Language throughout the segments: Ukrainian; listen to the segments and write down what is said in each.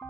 Всім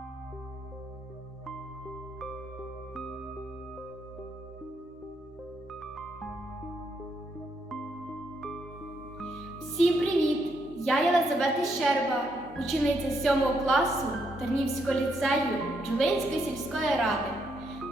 привіт! Я Єлизавета Щерба, учениця 7 класу Тернівського ліцею Джулинської сільської ради.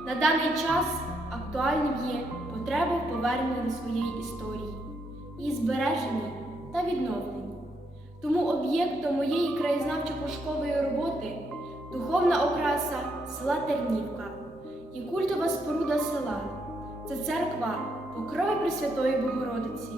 На даний час актуальним є потреба в поверненні до своєї історії, її збереженні та відновленні. Тому об'єктом моєї краєзнавчо-пошукової роботи духовна окраса села Тернівка і культова споруда села. Це церква Покрови Пресвятої Богородиці.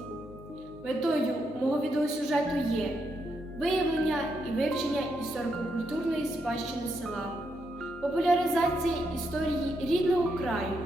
Метою мого відеосюжету є виявлення і вивчення історико-культурної спадщини села, популяризація історії рідного краю.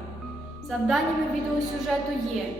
Завданнями відеосюжету є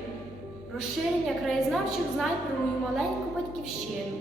розширення краєзнавчих знань про мою маленьку батьківщину,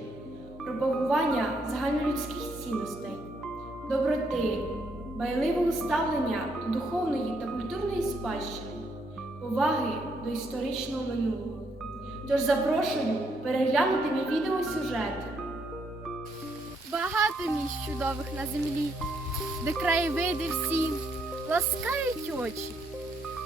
пропагування загальнолюдських цінностей, доброти, байливого ставлення до духовної та культурної спадщини, поваги до історичного минулого. Тож запрошую переглянути мій відеосюжет. Багато місць чудових на землі, де краєвиди всі ласкають очі.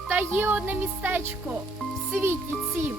Та є одне містечко в світі цім,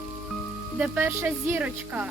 де перша зірочка,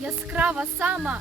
яскрава сама,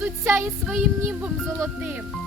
тут сяє своїм німбом золотим.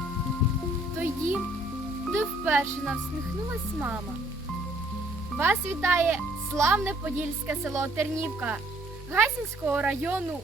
Той дім, де вперше навсміхнулась мама. Вас вітає славне подільське село Тернівка Гайсинського району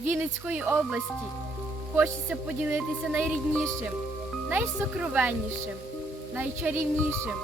Вінницької області. Хочеться поділитися найріднішим, найсокровеннішим, найчарівнішим,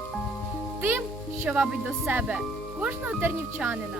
тим, що вабить до себе кожного тернівчанина.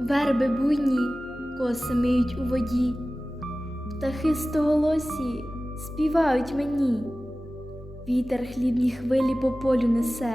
Верби буйні коси миють у воді, птахи стоголосі співають мені, вітер хлібні хвилі по полю несе.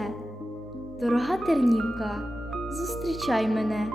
Дорога тернівка, зустрічай мене,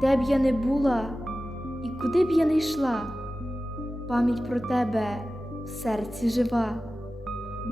де б я не була і куди б я не йшла, пам'ять про тебе в серці жива,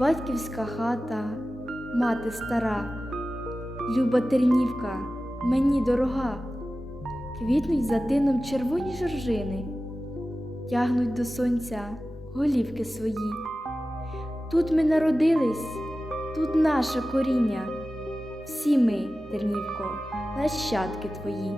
батьківська хата, мати стара, люба тернівка, мені дорога. Квітнуть за тином червоні жоржини, тягнуть до сонця голівки свої. Тут ми народились, тут наше коріння, всі ми, Тернівко, нащадки твої.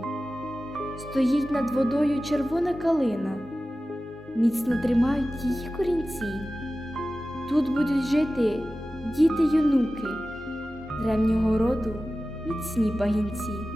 Стоїть над водою червона калина, міцно тримають її корінці. Тут будуть жити діти юнуки, древнього роду міцні пагінці.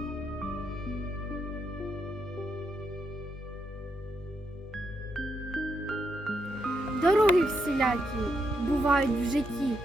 Дороги всілякі бувають в житті,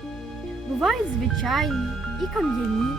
бувають звичайні і кам'яні,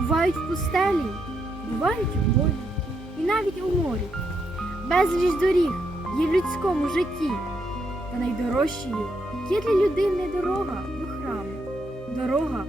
бувають в пустелі, бувають у полі і навіть у морі. Безліч доріг є в людському житті, та найдорожчою є для людини дорога до храму, дорога,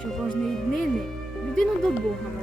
що кожної днини людину до Бога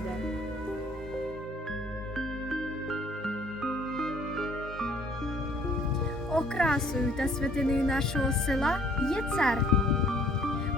Окрасою та святиною нашого села є церква,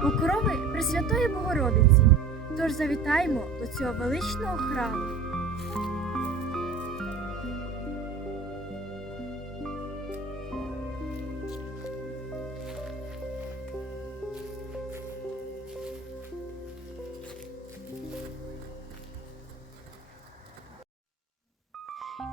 покрови Пресвятої Богородиці. Тож завітаємо до цього величного храму.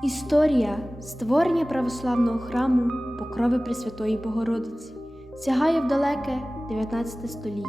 Історія створення православного храму Покрови Пресвятої Богородиці сягає в далеке 19 століття.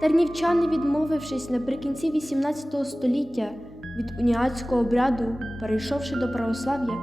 Тернівчани, відмовившись наприкінці 18 століття від уніатського обряду, перейшовши до православ'я,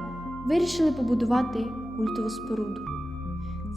вирішили побудувати культову споруду.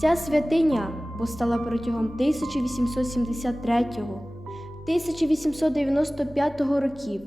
Ця святиня постала протягом 1873-1895 років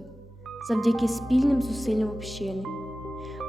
завдяки спільним зусиллям общини.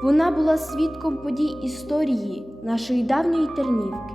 Вона була свідком подій історії нашої давньої Тернівки.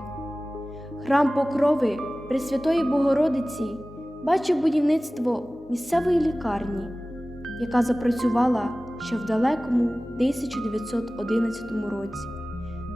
Храм Покрови Пресвятої Богородиці бачив будівництво місцевої лікарні, яка запрацювала ще в далекому 1911 році,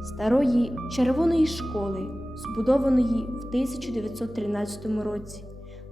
старої червоної школи, збудованої в 1913 році,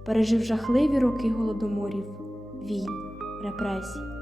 пережив жахливі роки голодоморів, війн, репресій.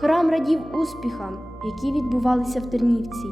Храм радів успіхам, які відбувалися в Тернівці,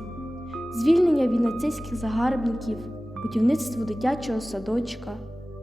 звільнення від нацистських загарбників, будівництво дитячого садочка,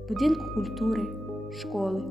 будинку культури, школи.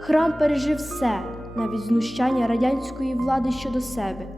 Храм пережив все, навіть знущання радянської влади щодо себе.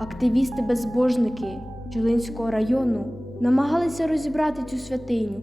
Активісти-безбожники Джолинського району намагалися розібрати цю святиню,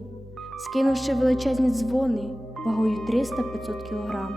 скинувши величезні дзвони вагою 300-500 кг.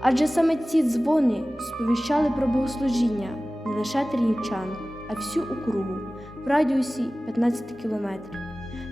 Адже саме ці дзвони сповіщали про богослужіння не лише тернівчан, а всю округу в радіусі 15 кілометрів.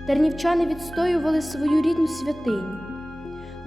Тернівчани відстоювали свою рідну святиню.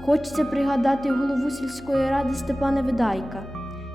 Хочеться пригадати голову сільської ради Степана Видайка,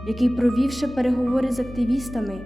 який, провівши переговори з активістами,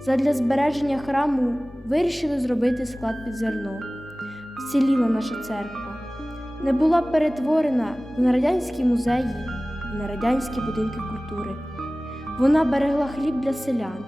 задля збереження храму вирішили зробити склад під зерно. Вціліла наша церква, не була перетворена на радянські музеї на радянські будинки культури. Вона берегла хліб для селян.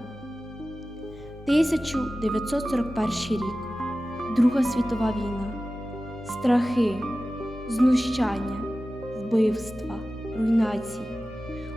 1941 рік, Друга світова війна, страхи, знущання, вбивства, руйнації,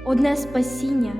одне спасіння,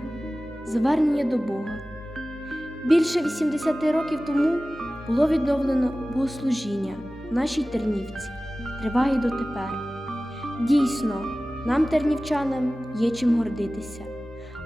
звернення до Бога. Більше 80 років тому було відновлено богослужіння в нашій Тернівці. Триває дотепер. Дійсно, нам, тернівчанам, є чим гордитися,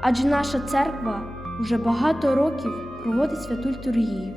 адже наша церква уже багато років проводить святу літургію.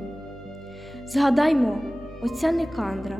Згадаймо отця Никандра,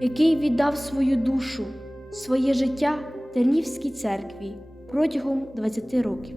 який віддав свою душу, своє життя Тернівській церкві протягом 20 років.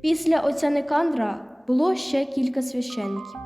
Після отця Никандра було ще кілька священників.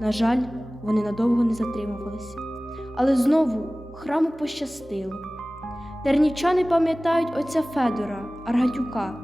На жаль, вони надовго не затримувалися. Але знову храму пощастило. Тернівчани пам'ятають отця Федора Аргатюка,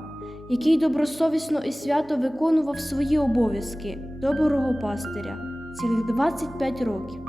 який добросовісно і свято виконував свої обов'язки доброго пастиря цілих 25 років.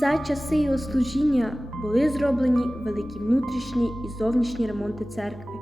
За часи його служіння були зроблені великі внутрішні і зовнішні ремонти церкви,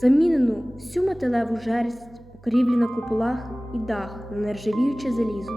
замінено всю металеву жерсть, покрівлі на куполах і дах на нержавіюче залізо,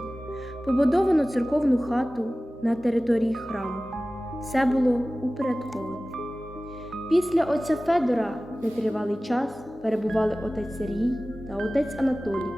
побудовано церковну хату на території храму. Все було упорядковано. Після отця Федора нетривалий час перебували отець Сергій та отець Анатолій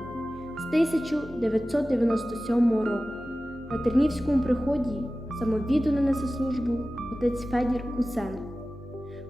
з 1997 року. На Тернівському приході самовіддано несе службу отець Федір Кусенко.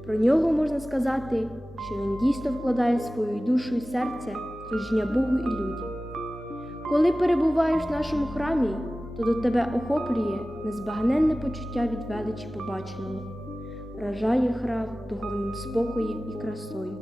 Про нього можна сказати, що він дійсно вкладає свою душу і серце служіння Богу і людям. Коли перебуваєш в нашому храмі, то до тебе охоплює незбагненне почуття від величі побаченого, вражає храм духовним спокоєм і красою.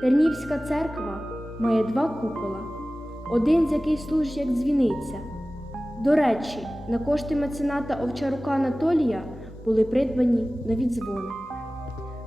Тернівська церква має два купола, один з яких служить як дзвіниця. До речі, на кошти мецената Овчарука Анатолія були придбані нові дзвони.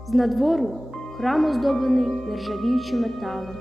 З надвору храм оздоблений нержавіючим металом,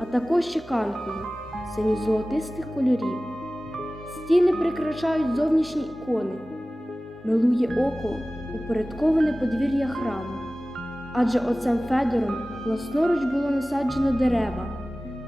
а також чеканкою синьо-золотистих кольорів. Стіни прикрашають зовнішні ікони, милує око упорядковане подвір'я храму, адже отцем Федором власноруч було насаджено дерева,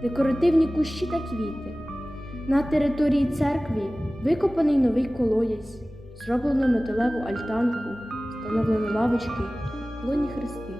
декоративні кущі та квіти. На території церкви викопаний новий колодязь, зроблено металеву альтанку, встановлено лавочки, колоні хрести.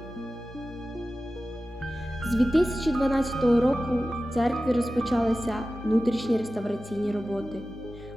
З 2012 року в церкві розпочалися внутрішні реставраційні роботи.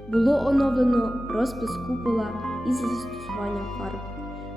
Було оновлено розпис купола із застосуванням фарб,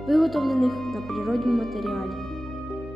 виготовлених на природньому матеріалі.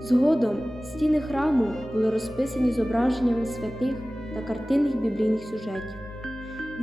Згодом стіни храму були розписані зображеннями святих та картинних біблійних сюжетів.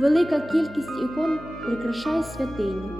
Велика кількість ікон прикрашає святиню.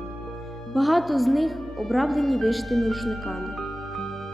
Багато з них обраблені вишитими рушниками.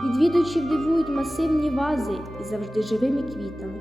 Відвідувачів дивують масивні вази із завжди живими квітами.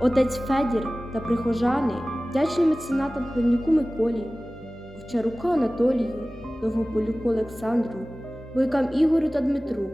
Отець Федір та прихожани вдячні меценатам Хливнюку Миколі, Овчаруку Анатолію, Довгополюку Олександру, Бойкам Ігорю та Дмитру,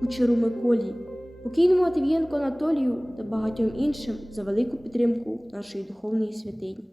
Кучеру Миколі, покійному Матвієнку Анатолію та багатьом іншим за велику підтримку нашої духовної святині.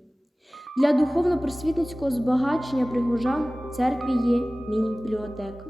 Для духовно-просвітницького збагачення прихожан в церкві є міні-бібліотека.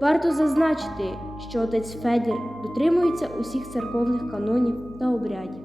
Варто зазначити, що отець Федір дотримується усіх церковних канонів та обрядів.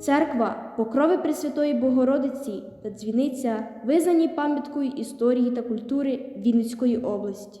Церква Покрови Пресвятої Богородиці та дзвіниця визнані пам'яткою історії та культури Вінницької області.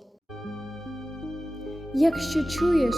Якщо чуєш,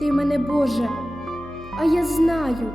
ти мене Боже, а я знаю,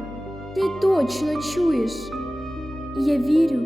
ти точно чуєш. І я вірю,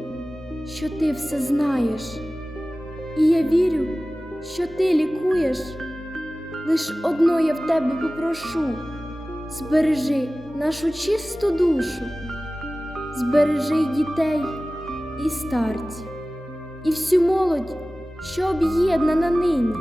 що ти все знаєш. І я вірю, що ти лікуєш. Лиш одно я в тебе попрошу, збережи нашу чисту душу, збережи дітей і старців, і всю молодь, що об'єднана нині.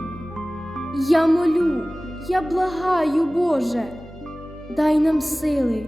Я молю, я благаю, Боже, дай нам сили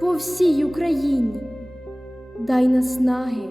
по всій Україні, дай наснаги,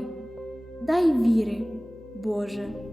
дай віри, Боже.